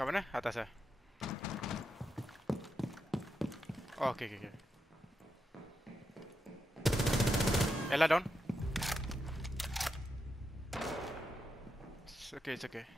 Kat mana? Atas ah. Oh, okay, okay, okay. Ella down. It's okay, it's okay.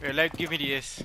Here, like, give me the ace.